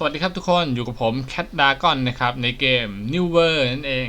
สวัสดีครับทุกคนอยู่กับผมแค t ดากอนนะครับในเกม New World นั่นเอง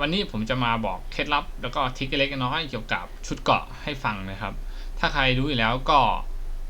วันนี้ผมจะมาบอกเคล็ดลับ แล้วก็ทริคเล็กน้อยเกี่ยวกับชุดเกราะให้ฟังนะครับ ถ้าใครรู้อยู่แล้วก็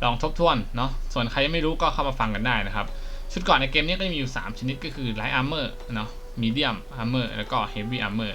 ลองทบทวนเนาะส่วนใครยังไม่รู้ก็เข้ามาฟังกันได้นะครับ ชุดเกราะในเกมนี้ก็จะมีอยู่ 3 ชนิดก็คือ Light Armor เนาะ Medium Armor แล้วก็ Heavy Armor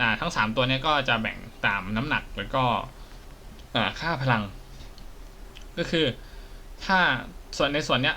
อ่ทั้ง 3 ตัวนี้ก็จะแบ่งตามน้ำหนักแล้วก็ค่าพลัง ก็คือถ้าส่วนในส่วนเนี้ย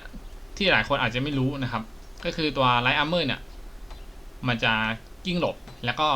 ที่หลายคนอาจจะไม่รู้นะครับ ก็คือตัวไลท์อาร์เมอร์เนี่ย มันจะกิ้งหลบแล้วก็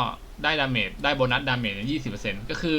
ได้ดาเมจได้โบนัสดาเมจยี่สิบเปอร์เซ็นต์ก็คือ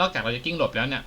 นอกจากเราจะกิ้งหลบแล้วเนี่ย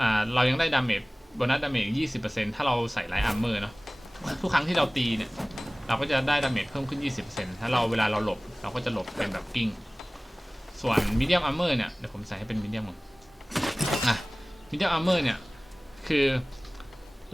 อ่เรายังได้ดาเมจโบนัสดาเมจยี่สิบเปอร์เซ็นต์ถ้าเราใส่ไลท์อาร์เมอร์เนาะทุกครั้งที่เราตีเนี่ยเราก็จะได้ดาเมจเพิ่มขึ้น 20%ถ้าเราเวลาเราหลบ เราก็จะหลบเป็นแบบกิ้ง ส่วนมีเดียมอาร์เมอร์เนี่ย เดี๋ยวผมใส่ให้เป็นมีเดียมก่อนอะมีเดียมอาร์เมอร์เนี่ย คือ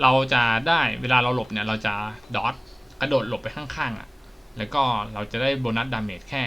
เราจะได้เวลาเราหลบเนี่ยเราจะดอทกระโดดหลบไปข้างๆอะ แล้วก็เราจะได้โบนัสดาเมจแค่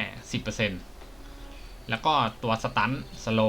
10%แล้วก็ตัวสตันสโล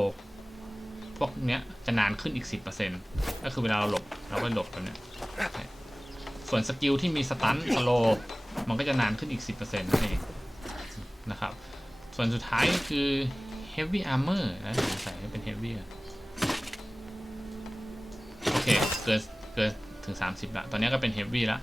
พวกเนี้ยจะนานขึ้นอีก 10%ก็คือเวลาเราหลบเราก็หลบแบบเนี้ยส่วนสกิลที่มีสตันสโลมันก็จะนานขึ้นอีก 10%นั่นเองนะครับ ส่วนสุดท้ายคือ Heavy Armor นะใส่ให้เป็น Heavy ก่โอเค เกินเกิน ถึง 30ละตอนนี้ก็เป็น Heavy แล้ว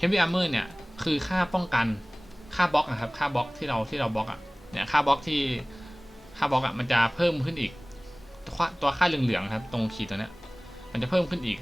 Heavy Armor เนี่ยคือค่าป้องกันค่าบล็อกนะครับค่าบล็อกที่เราที่เราบล็อกอะเนี่ยค่าบล็อกที่ค่าบล็อกอะมันจะเพิ่มขึ้นอีกตัวตัวค่าเหลืองๆครับ ตรงขีดตัวเนี้ยมันจะเพิ่มขึ้นอีก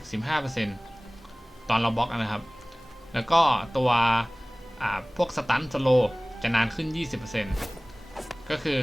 15%ตอนเราบล็อกนะครับ แล้วก็ตัวอ่าพวกสตันสโลจะนานขึ้น 20%ก็คือ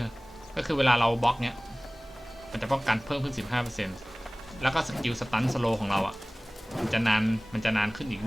ก็คือเวลาเราบล็อกเนี้ยมันจะป้องกันเพิ่มขึ้น 15%แล้วก็สกิลสตันสโลของเราอะ มันจะนานมันจะนานขึ้นอีก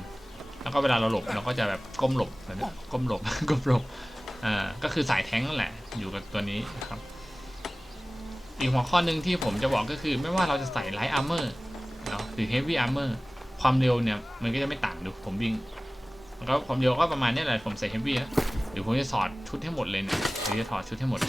20%แล้วก็เวลาเราหลบเราก็จะแบบก้มหลบแบบนี้ก้มหลบก้มหลบอ่าก็คือสายแท้งนั่นแหละ อยู่กับตัวนี้ครับ อีกหัวข้อหนึ่งที่ผมจะบอกก็คือ ไม่ว่าเราจะใส่ไลท์อาร์เมอร์เนาะหรือเฮฟวี่อาร์เมอร์ความเร็วเนี่ยมันก็จะไม่ต่างดูผมวิ่งแล้วก็ความเร็วก็ประมาณนี้แหละผมใส่เฮฟวี่นะเดี๋ยวผมจะถอดชุดให้หมดเลยเนี่ยเดี๋ยวจะถอดชุดให้หมด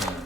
อ่า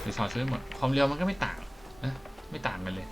เดี๋ยวถอดชุดให้หมดความเร็วมันก็ไม่ต่าง นะไม่ต่างกันเลย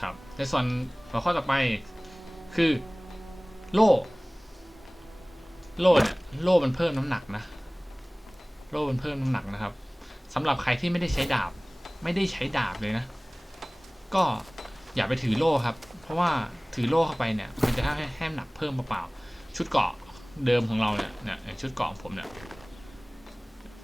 ครับ ในส่วนหัวข้อต่อไปคือโล่ โล่เนี่ยโล่มันเพิ่มน้ำหนักนะ โล่มันเพิ่มน้ำหนักนะครับสำหรับใครที่ไม่ได้ใช้ดาบ ไม่ได้ใช้ดาบเลยนะ ก็อย่าไปถือโล่ครับ เพราะว่าถือโล่เข้าไปเนี่ย มันจะทำให้แห้มหนักเพิ่มเปล่าๆชุดเกราะเดิมของเราเนี่ยเนี่ยชุดเกราะของผมเนี่ย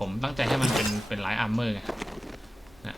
ผมตั้งใจให้มันเป็นเป็นไลท์อาร์เมอร์ไงนี่ย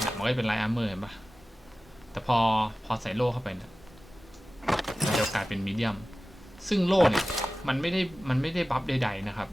เนี่ยมันก็จะเป็นไลท์อาร์เมอร์เห็นปะแต่พอพอใส่โล่เข้าไปเนี่ยมันจะกลายเป็นมีเดียม ซึ่งโล่เนี่ยมันไม่ได้มันไม่ได้บัฟใดๆนะครับ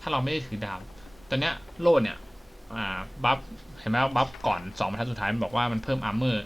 ถ้าเราไม่ได้ถือดาบตอนเนี้ยโล่เนี่ยอ่าบัฟเห็นไหมบัฟก่อนสองบรรทัดสุดท้ายมันบอกว่ามันเพิ่ม armor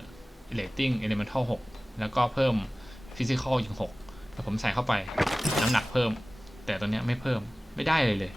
rating elemental 6แล้วก็เพิ่ม physical อีก6แต่ผมใส่เข้าไปน้ำหนักเพิ่ม แต่ตัวเนี้ยไม่เพิ่มไม่ได้เลยเลย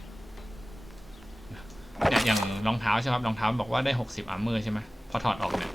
อย่างรองเท้าใช่ไหมครับรองเท้าบอกว่าได้60 armor ใช่ไหมพอถอดออกเนี่ย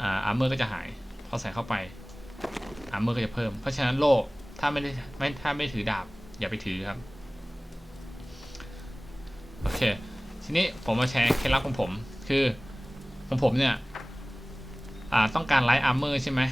อ่า armor ก็จะหาย พอใส่เข้าไป armor ก็จะเพิ่ม เพราะฉะนั้นโล่ถ้าไม่ได้ไม่ถ้าไม่ถือดาบ อย่าไปถือครับ โอเค ทีนี้ผมมาแชร์เคล็ดลับของผม คือของผมเนี่ยต้องการไลท์อาร์เมอร์ใช่ไหม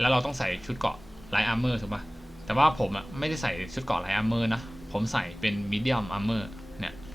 แล้วเราต้องใส่ชุดเกาะไลท์อาร์เมอร์ถูกปะแต่ว่าผมอะไม่ได้ใส่ชุดเกาะไลท์อาร์เมอร์นะ ผมใส่เป็นมีเดียมอาร์เมอร์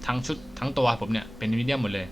ทั้งชุดทั้งตัวผมเนี่ยเป็นมีเดียมหมดเลย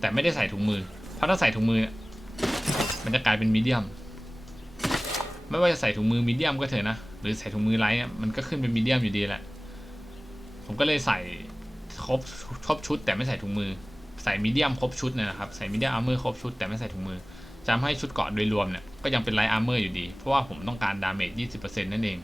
แต่ไม่ได้ใส่ถุงมือ เพราะถ้าใส่ถุงมือ มันจะกลายเป็นมีเดียม ไม่ว่าจะใส่ถุงมือมีเดียมก็เถอะนะ หรือใส่ถุงมือไลท์มันก็ขึ้นเป็นมีเดียมอยู่ดีแหละ ผมก็เลยใส่ครบครบชุด แต่ไม่ใส่ถุงมือ ใส่มีเดียมครบชุดนะครับ ใส่มีเดียมอาร์เมอร์ครบชุดแต่ไม่ใส่ถุงมือจะทำให้ชุดเกราะโดยรวมเนี่ยก็ยังเป็นไลท์อาร์เมอร์อยู่ดี เพราะว่าผมต้องการดาเมจ 20%นั่นเอง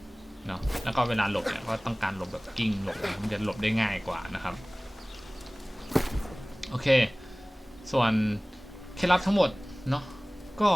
เนาะแล้วก็เวลาหลบเนี่ยก็ต้องการหลบแบบกิ้งหลบมันจะหลบได้ง่ายกว่านะครับ โอเค ส่วนเคล็ดลับทั้งหมดเนาะก็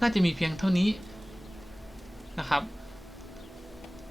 น่าจะมีเพียงเท่านี้นะครับ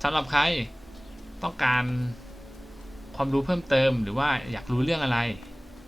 สำหรับใครต้องการความรู้เพิ่มเติมหรือว่าอยากรู้เรื่องอะไร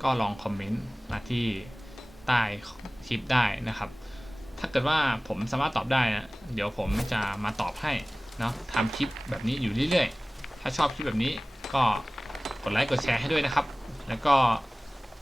ก็ลองคอมเมนต์มาที่ใต้คลิปได้นะครับ ถ้าเกิดว่าผมสามารถตอบได้นะเดี๋ยวผมจะมาตอบให้ เนาะทำคลิปแบบนี้อยู่เรื่อยๆ ถ้าชอบคลิปแบบนี้ก็กดไลค์กดแชร์ให้ด้วยนะครับ แล้วก็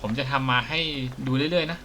ผมจะทำมาให้ดูเรื่อยๆ นะ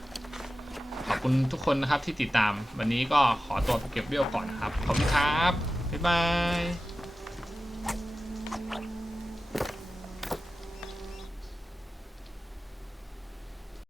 ขอบคุณทุกคนนะครับที่ติดตาม วันนี้ก็ขอตัวไปเก็บเรี่ยวก่อนนะครับ ขอบคุณครับ บ๊ายบาย